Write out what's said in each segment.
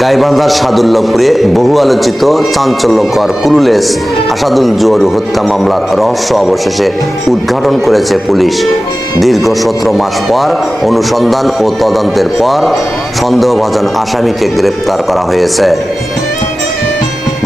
গাইবান্ধার সাদুল্লপুরে বহু আলোচিত চাঞ্চল্যকর কুলুলেস আসাদুল জুয়ারু হত্যা মামলার রহস্য অবশেষে উদ্ঘাটন করেছে পুলিশ। দীর্ঘ সতেরো মাস পর অনুসন্ধান ও তদন্তের পর সন্দেহভাজন আসামিকে গ্রেপ্তার করা হয়েছে।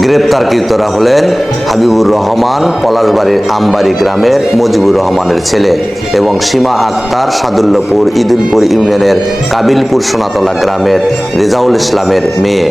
গ্রেপ্তারকৃতরা হলেন হাবিবুর রহমান পলাশবাড়ির আমবাড়ি গ্রামের মুজিবুর রহমানের ছেলে এবং সীমা আক্তার সাদুল্লপুর ইদুলপুর ইউনিয়নের কাবিলপুর সোনাতলা গ্রামের রেজাউল ইসলামের মেয়ে।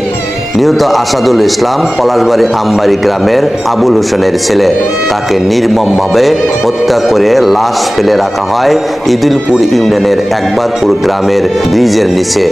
নিহত আসাদুল ইসলাম পলাশবাড়ি আমবাড়ি গ্রামের আবুল হোসেনের ছেলে। তাকে নির্মমভাবে হত্যা করে লাশ ফেলে রাখা হয় ইদুলপুর ইউনিয়নের একবারপুর গ্রামের ব্রিজের নিচে।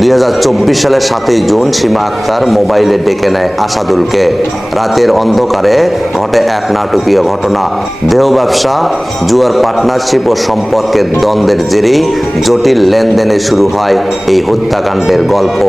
দুই হাজার চব্বিশ সালের সাতই জুন সীমা আক্তার মোবাইলে ডেকে নেয় আসাদুলকে। রাতের অন্ধকারে ঘটে এক নাটকীয় ঘটনা। দেহ ব্যবসা, জুয়ার পার্টনারশিপ ও সম্পর্কের দ্বন্দ্বের জেরেই জটিল লেনদেনে শুরু হয় এই হত্যাকাণ্ডের গল্প।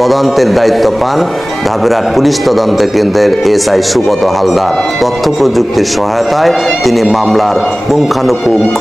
তদন্তের দায়িত্ব পান ধাপেরহাট পুলিশ তদন্ত কেন্দ্রের এসআই সুগত হালদার। তথ্য প্রযুক্তির সহায়তায় তিনি মামলার পুঙ্খানুপুঙ্খ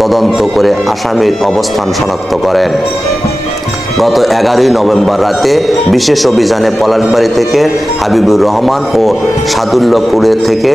তদন্ত করে আসামির অবস্থান শনাক্ত করেন। গত এগারোই নভেম্বর রাতে বিশেষ অভিযানে পলাশবাড়ি থেকে হাবিবুর রহমান ও সাদুল্লপুরের থেকে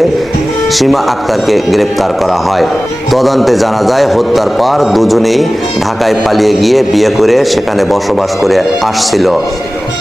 সীমা আক্তারকে গ্রেপ্তার করা হয়। তদন্তে জানা যায়, হত্যার পর দুজনেই ঢাকায় পালিয়ে গিয়ে বিয়ে করে সেখানে বসবাস করে আসছিল।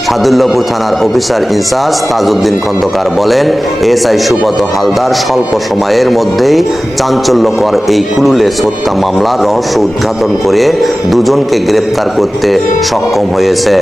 সাদুল্লাপুর থানার অফিসার ইনচার্জ তাজউদ্দিন খন্দকার বলেন, এসআই সুপত হালদার স্বল্প সময়ের মধ্যেই চাঞ্চল্যকর এই কুলুলেস হত্যা মামলার রহস্য উদ্ঘাটন করে দুজনকে গ্রেপ্তার করতে সক্ষম হয়েছে।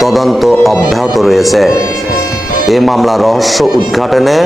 তদন্ত অব্যাহত রয়েছে। এ মামলা রহস্য উদ্ঘাটনে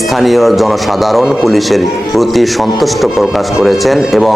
স্থানীয় জনসাধারণ পুলিশের প্রতি সন্তুষ্ট প্রকাশ করেছেন এবং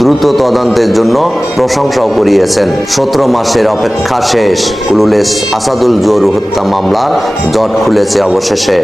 দ্রুত তদন্তের জন্য প্রশংসাও করিয়েছেন। সতেরো মাসের অপেক্ষা শেষ। কুলুলেস আসাদুল জোরু হত্যা মামলার জট খুলেছে অবশেষে।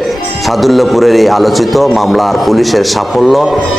সাদুল্যপুরের এই আলোচিত মামলার পুলিশের সাফল্য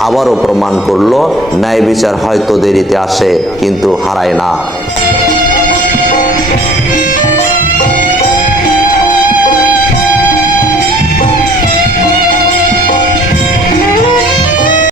আবারও প্রমাণ করল, ন্যায় বিচার হয়তো দেরিতে আসে, কিন্তু হারায় না।